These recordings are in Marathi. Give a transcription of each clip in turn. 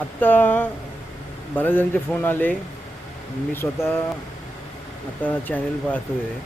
आत्ता बऱ्याच जणांचे फोन आले. मी स्वतः आता चॅनल पाहतो आहे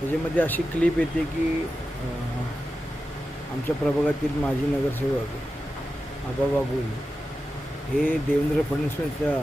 त्याच्यामध्ये अशी क्लिप येते की आमच्या प्रभागातील माजी नगरसेवक आबा बाबुल हे देवेंद्र फडणवीस यांच्या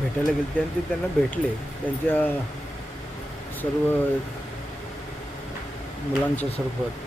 भेटायला गेले आणि ते त्यांना भेटले. त्यांच्या सर्व मुलांच्या सरपत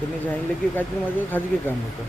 त्यांनी सांगितलं की काहीतरी माझं खाजगी काम होतं.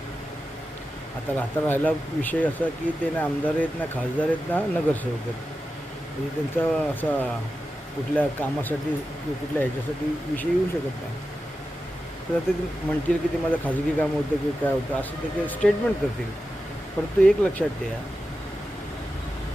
आता राहता राहिला विषय असा की ते ना आमदार आहेत ना खासदार आहेत ना नगरसेवक आहेत. म्हणजे त्यांचा असा कुठल्या कामासाठी किंवा कुठल्या ह्याच्यासाठी विषय येऊ शकत नाही. तर ते म्हणतील की ते माझं खाजगी काम होतं की काय होतं असं ते काही स्टेटमेंट करतील. परंतु एक लक्षात द्या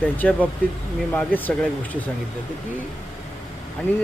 त्यांच्या बाबतीत मी मागेच सगळ्या गोष्टी सांगितल्या होत्या की आणि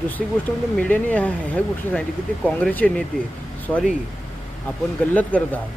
दुसरी गोष्ट म्हणजे मीडियाने ह्या ह्या गोष्टी सांगितली की ते काँग्रेसचे नेते सॉरी आपण गल्लत करत आहात.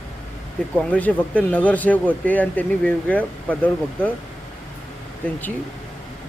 ते काँग्रेसचे फक्त नगरसेवक होते आणि त्यांनी वेगवेगळ्या पदावर फक्त त्यांची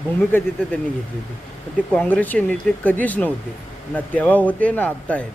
भूमिका तिथे त्यांनी घेतली होती. पण ते काँग्रेसचे नेते कधीच नव्हते. ना तेव्हा होते ना आत्ता आहेत.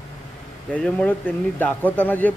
त्याच्यामुळं त्यांनी दाखवताना जे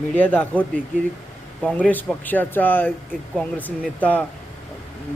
मीडिया दाखवते की काँग्रेस पक्षाचा एक काँग्रेस नेता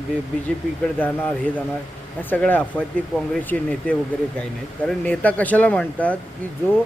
बी जे पीकडे जाणार हे जाणार ह्या सगळ्या अफवाती काँग्रेसचे नेते वगैरे काही नाहीत. कारण नेता कशाला म्हणतात की जो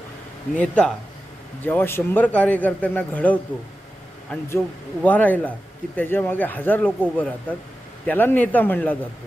नेता जेव्हा शंभर कार्यकर्त्यांना घडवतो आणि जो उभा राहिला की त्याच्यामागे हजार लोक उभं राहतात त्याला नेता म्हणला जातो.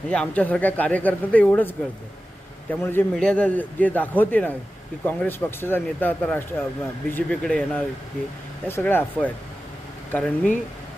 म्हणजे आमच्यासारख्या कार्यकर्ता तर एवढंच कळतं त्यामुळे जे मीडिया जे दाखवते ना की काँग्रेस पक्षाचा नेता आता राष्ट्र बी जे पीकडे येणार की या सगळ्या अफवा आहेत. कारण मी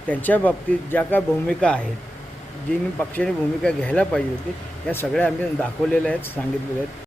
त्यांच्या बाबतीत ज्या काय भूमिका आहेत जी मी पक्षाने भूमिका घ्यायला पाहिजे होती या सगळ्या आम्ही दाखवलेल्या आहेत सांगितलेल्या आहेत.